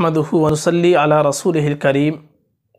नहमदहू वनसली अला रसूल करीम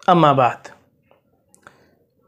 अम्माबाद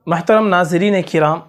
महतरम नाजरीन किराम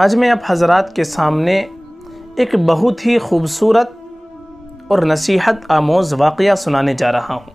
आज मैं अब हज़रात के सामने एक बहुत ही ख़ूबसूरत और नसीहत आमोज़ वाक़ सुनाने जा रहा हूँ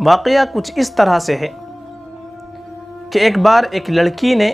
वाक़ कुछ इस तरह से है कि एक बार एक लड़की ने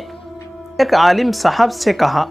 एक आलिम साहब से कहा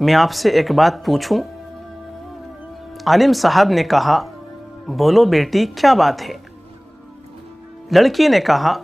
मैं आपसे एक बात पूछूँ? आलिम साहब ने कहा बोलो बेटी, क्या बात है? लड़की ने कहा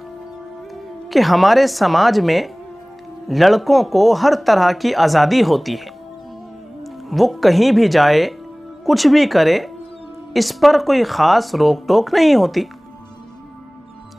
कि हमारे समाज में लड़कों को हर तरह की आज़ादी होती है। वो कहीं भी जाए, कुछ भी करे, इस पर कोई ख़ास रोक टोक नहीं होती।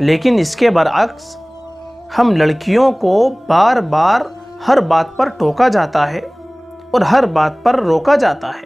लेकिन इसके बरक्स हम लड़कियों को बार बार हर बात पर टोका जाता है और हर बात पर रोका जाता है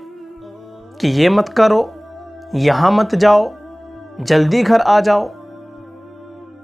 कि ये मत करो यहाँ मत जाओ, जल्दी घर आ जाओ।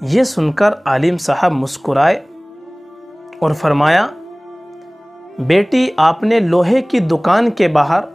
ये सुनकर आलिम साहब मुस्कुराए और फरमाया, बेटी, आपने लोहे की दुकान के बाहर,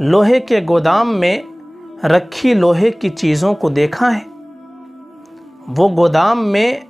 लोहे के गोदाम में रखी लोहे की चीज़ों को देखा है। वो गोदाम में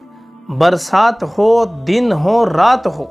बरसात हो, दिन हो, रात हो,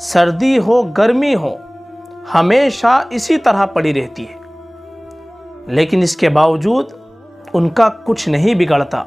सर्दी हो, गर्मी हो, हमेशा इसी तरह पड़ी रहती है। लेकिन इसके बावजूद उनका कुछ नहीं बिगड़ता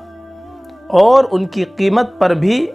और उनकी कीमत पर भी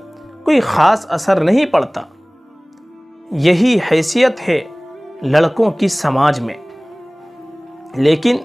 कोई ख़ास असर नहीं पड़ता। यही हैसियत है लड़कों की समाज में। लेकिन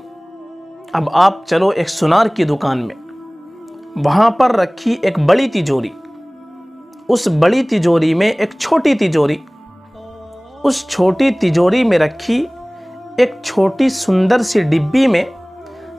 अब आप चलो एक सुनार की दुकान में। वहाँ पर रखी एक बड़ी तिजोरी। उस बड़ी तिजोरी में एक छोटी तिजोरी। उस छोटी तिजोरी में रखी एक छोटी सुंदर सी डिब्बी में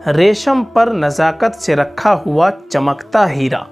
रेशम पर नज़ाकत से रखा हुआ चमकता हीरा।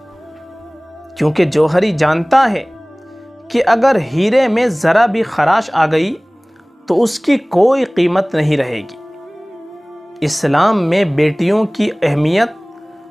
क्योंकि जौहरी जानता है कि अगर हीरे में ज़रा भी खराश आ गई तो उसकी कोई कीमत नहीं रहेगी। इस्लाम में बेटियों की अहमियत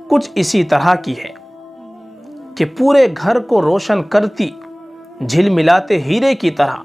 कुछ इसी तरह की है कि पूरे घर को रोशन करती, झिलमिलाते हीरे की तरह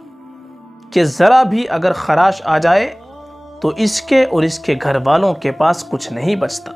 कि ज़रा भी अगर खराश आ जाए तो इसके और इसके घर वालों के पास कुछ नहीं बचता।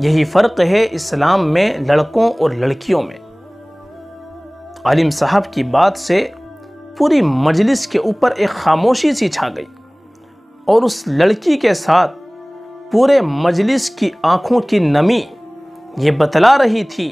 यही फ़र्क है इस्लाम में लड़कों और लड़कियों में। आलिम साहब की बात से पूरी मजलिस के ऊपर एक खामोशी सी छा गई और उस लड़की के साथ पूरे मजलिस की आँखों की नमी ये बतला रही थी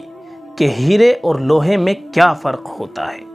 कि हीरे और लोहे में क्या फ़र्क होता है।